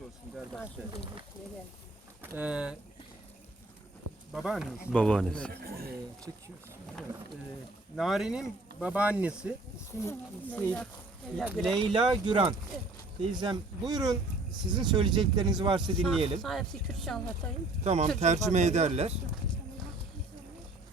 olsun Diyarbakır'a. Ee, babaannesi. Babaannesi. Evet, e, çekiyorsun. Evet, e, Nari'nin babaannesi ismi Leyla, Leyla Güran. Teyzem buyurun sizin söyleyecekleriniz varsa dinleyelim. Sahipsi Kürtçe anlatayım. Tamam Türkçe tercüme anlatayım. ederler.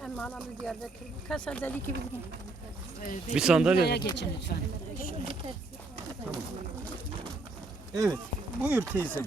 Hem anamız Diyarbakır. Kasa deli gibi. Bir sandalye. Buraya geçin lütfen. Evet. Buyur teyze.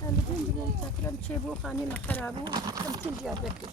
Kendim bilen çakram çebu hani mahrabu kamtil diyabettir.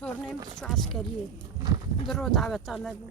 Tornem şu askeriye. Dro davet amabu.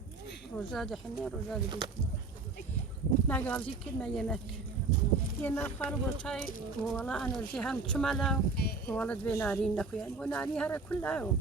Rozadı hine rozadı bitti. مقالتي كلمة يمك يمك خرب وشاي ولا أنا التهام كمالا ولد بنارين نخويا وناري هرا كلها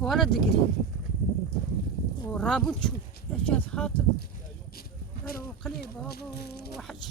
ولد دقري ورابط شو أجيت خاطب هرا وقليب وحش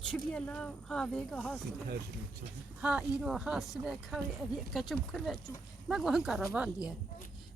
چبیلا ها ویگا ها سبه ها ایرو ها سبه کچم کر و چم ما گو هنگ روان دیه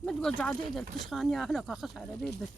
ما دو جعده ایدل پشخانی هلا کاخص عربی بر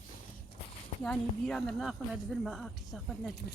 يعني بيرا مرناخو ندبر ما آقی ساقر ندبر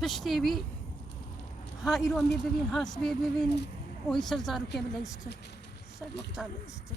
پشتی بی ها ایرو امی ببین ها سبه ببین اوی سر زارو کم لیستر سر مقتال لیستر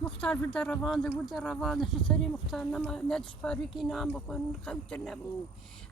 muhtar burada ravandı, burada ravandı. Seseri muhtarına ama ne düşparı ki inan bu konunun kavutlarına bu.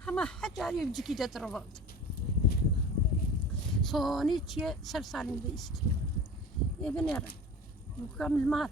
Ama hacar evci ki de ravandı. Sonu içiye ser salimde isti. Evin erim. Bu kamil mal.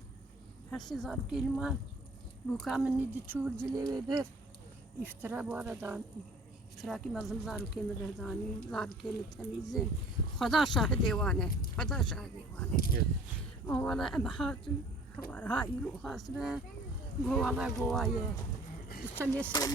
Her şey zarf gelmez. Bu kamil nidi çurcile ve bir. İftira bu arada. İftira ki mazım zarf kemi rehdani, zarf kemi temizin. Hada şahı devane. Hada şahı devane. Evet. Valla em hatun var ha ilu hasbe govala govaye. İşte mesel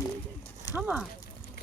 ama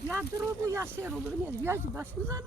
ya drobu ya ser olur ne ya basmazan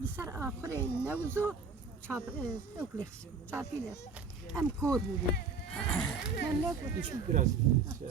bisar afre nevzu çap öklek e, çapiler. Hem kor bu.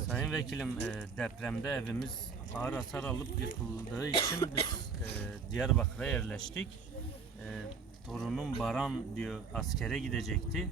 Sayın Vekilim e, depremde evimiz ağır hasar alıp yıkıldığı için biz e, Diyarbakır'a yerleştik. Torunum Baran diyor askere gidecekti.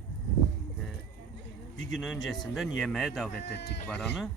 Bir gün öncesinden yemeğe davet ettik Baran'ı.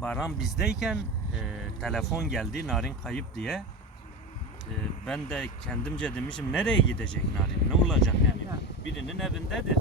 Baran bizdeyken e, telefon geldi Narin kayıp diye. E, ben de kendimce demişim nereye gidecek Narin ne olacak yani birinin evindedir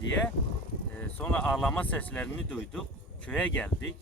diye. E, sonra ağlama seslerini duyduk. Köye geldik.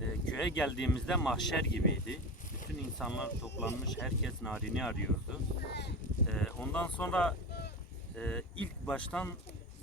E, köye geldiğimizde mahşer gibiydi. Bütün insanlar toplanmış, herkes Narin'i arıyordu. E, ondan sonra e, ilk baştan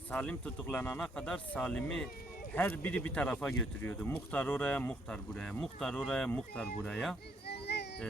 Salim tutuklanana kadar Salim'i her biri bir tarafa götürüyordu. Muhtar oraya, muhtar buraya, muhtar oraya, muhtar buraya. E,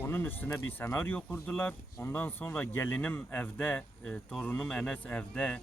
onun üstüne bir senaryo kurdular. Ondan sonra gelinim evde, e, torunum Enes evde,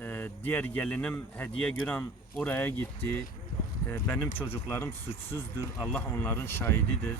e, diğer gelinim Hediye Güran oraya gitti. E, benim çocuklarım suçsuzdur. Allah onların şahididir.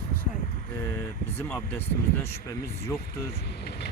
E, bizim abdestimizden şüphemiz yoktur.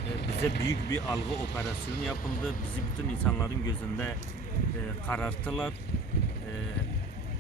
E, bize büyük bir algı operasyonu yapıldı. Bizi bütün insanların gözünde e, kararttılar. E,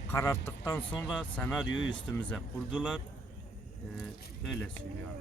kararttıktan sonra senaryoyu üstümüze kurdular. E, öyle söylüyorum.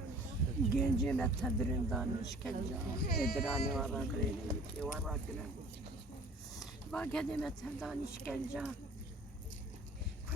Genci mektebirin danış kelca. Edirani vara greyni.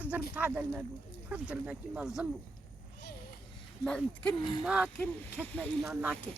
Vara greyni. Vakedi mektebi danış kelca. Kırdır mtadel mebu. Kırdır meki mazım. Mümkün lakin ketme iman lakin.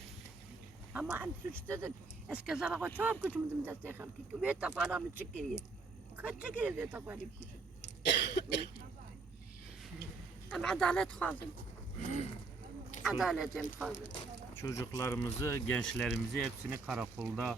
Ama hem suçtadır. Eski zaman çok küçümdüm desteği halkı. Ve tafaramı çıkıyor. Kaç çıkıyor ve tafaramı Hem adalet lazım. Adaletim lazım. çocuklarımızı, gençlerimizi hepsini karakolda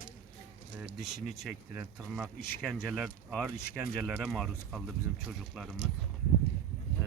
e, dişini çektiren, tırnak, işkenceler, ağır işkencelere maruz kaldı bizim çocuklarımız. E,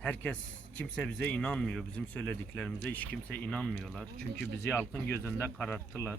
herkes, kimse bize inanmıyor. Bizim söylediklerimize hiç kimse inanmıyorlar. Çünkü bizi halkın gözünde kararttılar.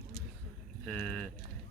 E,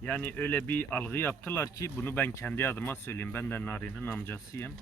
yani öyle bir algı yaptılar ki bunu ben kendi adıma söyleyeyim. Ben de Nari'nin amcasıyım.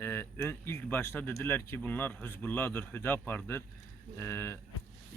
E, ön- ilk başta dediler ki bunlar Hizbullah'dır, Hüdapar'dır. E,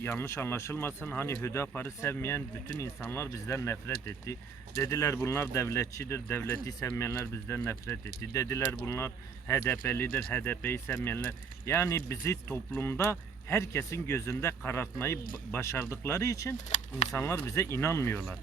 yanlış anlaşılmasın hani Hüdapar'ı sevmeyen bütün insanlar bizden nefret etti. Dediler bunlar devletçidir, devleti sevmeyenler bizden nefret etti. Dediler bunlar HDP'lidir, HDP'yi sevmeyenler. Yani bizi toplumda herkesin gözünde karartmayı başardıkları için insanlar bize inanmıyorlar.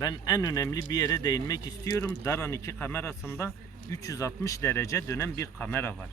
Ben en önemli bir yere değinmek istiyorum. Daran 2 kamerasında 360 derece dönen bir kamera var.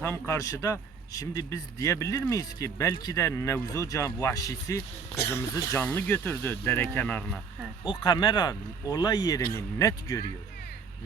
Tam karşıda Şimdi biz diyebilir miyiz ki belki de Nevzo Can vahşisi kızımızı canlı götürdü dere kenarına. O kamera olay yerini net görüyor.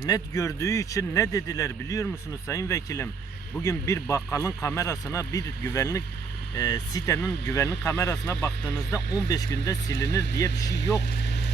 Net gördüğü için ne dediler biliyor musunuz sayın vekilim? Bugün bir bakkalın kamerasına bir güvenlik e, sitenin güvenlik kamerasına baktığınızda 15 günde silinir diye bir şey yok.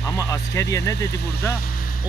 Ama askeriye ne dedi burada?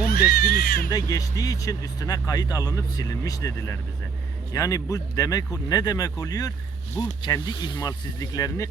15 gün üstünde geçtiği için üstüne kayıt alınıp silinmiş dediler bize. Yani bu demek ne demek oluyor? Bu kendi ihmalsizliklerini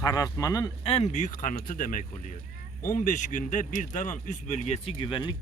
karartmanın en büyük kanıtı demek oluyor. 15 günde bir daran üst bölgesi güvenlik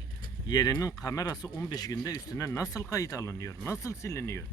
yerinin kamerası 15 günde üstüne nasıl kayıt alınıyor? Nasıl siliniyor?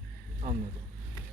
Anladım.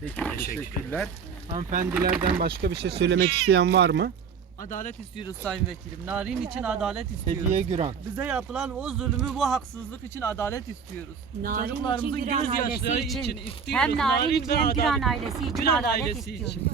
Peki Teşekkür teşekkürler. Hanımefendilerden başka bir şey söylemek isteyen var mı? Adalet istiyoruz Sayın Vekilim. Narin için adalet istiyoruz. Hediye Güran. Bize yapılan o zulmü, bu haksızlık için adalet istiyoruz. Narin Çocuklarımızın için, Güran gözyaşları ailesi için, için, istiyoruz. hem Narin Narin için hem. Güran ailesi için Güran adalet ailesi istiyoruz. için.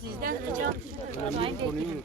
Sizden ricam Sayın Vekilim.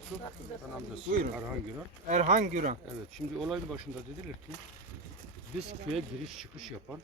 Buyurun. Erhan Güran. Erhan Güran. Evet şimdi olayın başında dediler ki biz köye giriş çıkış yapan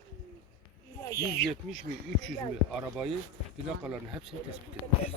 170 mi 300 mi arabayı plakaların hepsini tespit etmişiz.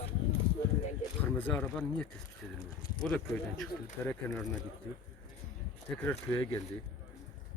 Kırmızı araba niye tespit edilmiyor? O da köyden çıktı. Dere kenarına gitti. Tekrar köye geldi.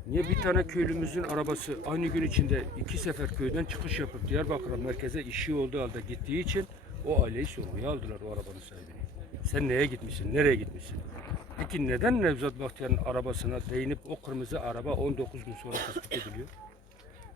Niye bir tane köylümüzün arabası aynı gün içinde iki sefer köyden çıkış yapıp Diyarbakır'a merkeze işi olduğu halde gittiği için o aileyi sorguya aldılar o arabanın sahibini. Sen neye gitmişsin, nereye gitmişsin? Peki neden Nevzat Bahtiyar'ın arabasına değinip o kırmızı araba 19 gün sonra tespit ediliyor?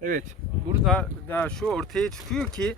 Evet, burada da şu ortaya çıkıyor ki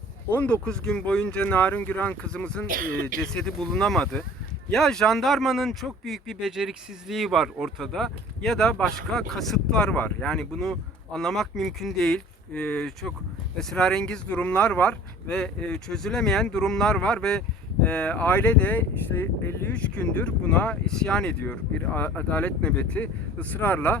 19 gün boyunca Narin Güran kızımızın e, cesedi bulunamadı. Ya jandarmanın çok büyük bir beceriksizliği var ortada ya da başka kasıtlar var. Yani bunu anlamak mümkün değil. E, çok esrarengiz durumlar var ve e, çözülemeyen durumlar var ve e, aile de işte 53 gündür buna isyan ediyor. Bir adalet nöbeti ısrarla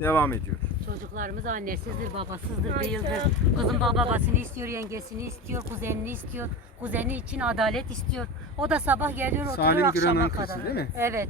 devam ediyor. Çocuklarımız annesizdir, babasızdır, değildir. Kızım babasını istiyor, yengesini istiyor, kuzenini istiyor. Kuzeni için adalet istiyor. O da sabah geliyor oturur Salim akşama Güran'ın kadar. kızı değil mi? Evet.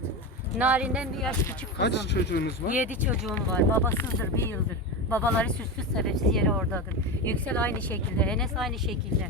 Narinden bir yaş küçük Kaç kızım. çocuğunuz var? Yedi çocuğum var. Babasızdır bir yıldır. Babaları süssüz sebepsiz yere oradadır. Yüksel aynı şekilde. Enes aynı şekilde.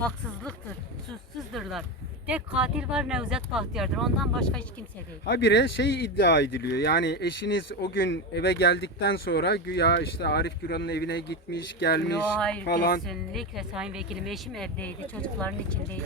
Haksızlıktır. Suçsuzdurlar. Tek katil var Nevzat Bahtiyar'dır. Ondan başka hiç kimse değil. Habire şey iddia ediliyor. Yani eşiniz o gün eve geldikten sonra güya işte Arif Güran'ın evine gitmiş, gelmiş Yo hayır falan. kesinlikle sayın vekilim eşim evdeydi çocukların içindeydi.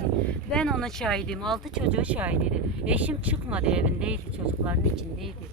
Ben ona şahidim altı çocuğu şahidiydi. Eşim çıkmadı evindeydi çocukların içindeydi.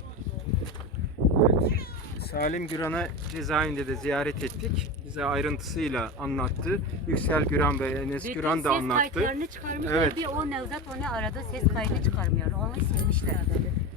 Salim Güran'ı cezaevinde de ziyaret ettik. Bize ayrıntısıyla anlattı. Yüksel Güran ve Enes Bütün Güran da ses anlattı. kayıtlarını çıkarmışlar. Evet. Bir o Nevzat onu aradı ses kaydını çıkarmıyor. Onu silmişler.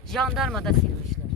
Jandarma da silmişler.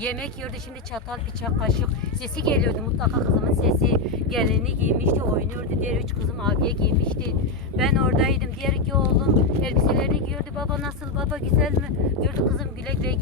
Yemek yiyordu şimdi çatal, bıçak, kaşık. Sesi geliyordu mutlaka kızımın sesi. Gelini giymişti, oynuyordu. Diğer üç kızım abiye giymişti. Ben oradaydım. Diğer iki oğlum elbiselerini giyiyordu. Baba nasıl, baba güzel mi? Diyordu kızım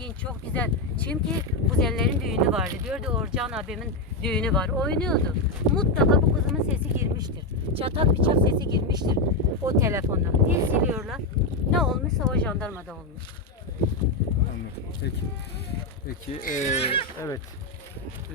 giyin, çok güzel. Çünkü kuzenlerin düğünü vardı. Diyordu Orcan abimin düğünü var. Oynuyordu. Mutlaka bu kızımın sesi girmiştir. Çatal, bıçak sesi girmiştir o telefonda. Bir siliyorlar. Ne olmuşsa o jandarmada olmuş. Anladım. Peki. Peki. eee, evet.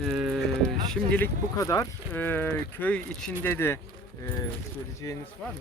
Eee, şimdilik bu kadar. Eee, köy içinde de eee, söyleyeceğiniz var mı?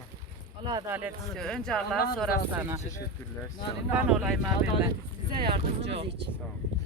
Allah adalet istiyor. Önce Allah'a sonra sana. Teşekkürler. Sağ olun. Ben olayım abime. Size yardımcı ol. Olun.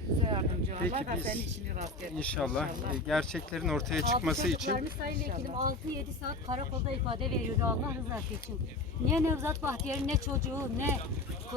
Size yardımcı ol. Peki Allah da biz senin işini rast getirsin. İnşallah e, gerçeklerin ortaya çıkması için Sayın Vekilim 6-7 saat karakolda ifade veriyordu Allah rızası için. Ne Nevzat Bahtiyar'ın ne çocuğu ne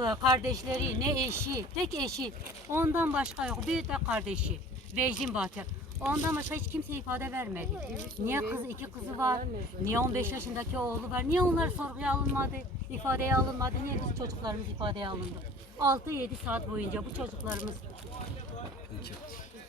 e, kardeşleri ne eşi tek eşi ondan başka yok bir de kardeşi Vecdin Bahtiyar. Ondan başka hiç kimse ifade vermedi. Niye kız iki kızı var? Niye 15 yaşındaki oğlu var? Niye onlar sorguya alınmadı? ifadeye alınmadı? Niye biz çocuklarımız ifadeye alındı? 6-7 saat boyunca bu çocuklarımız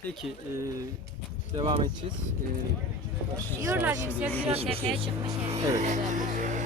Peki e, devam edeceğiz. E, diyorlar yüksek bir tepeye çıkmış. Evet. vermiş.